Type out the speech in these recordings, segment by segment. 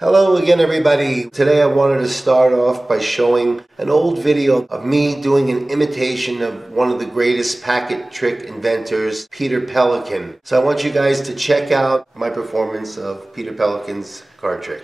Hello again everybody. Today I wanted to start off by showing an old video of me doing an imitation of one of the greatest packet trick inventors, Peter Pellikaan. So I want you guys to check out my performance of Peter Pellikaan's card trick.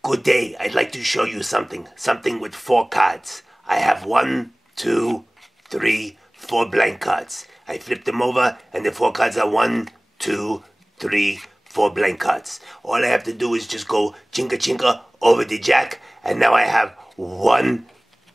Good day. I'd like to show you something. Something with four cards. I have one, two, three, four blank cards. I flip them over and the four cards are one, two, three, four blank cards. All I have to do is just go chinka chinka over the jack, and now I have one,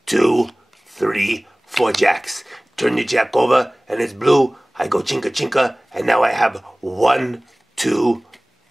two, three, four jacks. Turn the jack over, and it's blue. I go chinka chinka, and now I have one, two,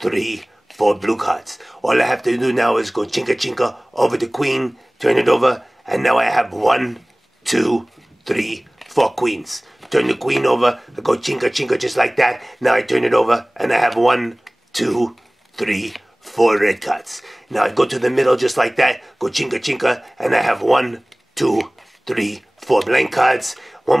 three, four blue cards. All I have to do now is go chinka chinka over the queen, turn it over, and now I have one, two, three, four queens. Turn the queen over, I go chinka chinka just like that. Now I turn it over, and I have one, two, three, four red cards. Now I go to the middle just like that, go chinka chinka, and I have one, two, three, four blank cards. One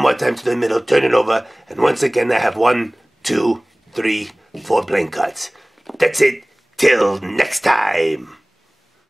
more time to the middle, turn it over, and once again I have one, two, three, four blank cards. That's it. Till next time.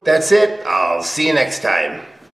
That's it. I'll see you next time.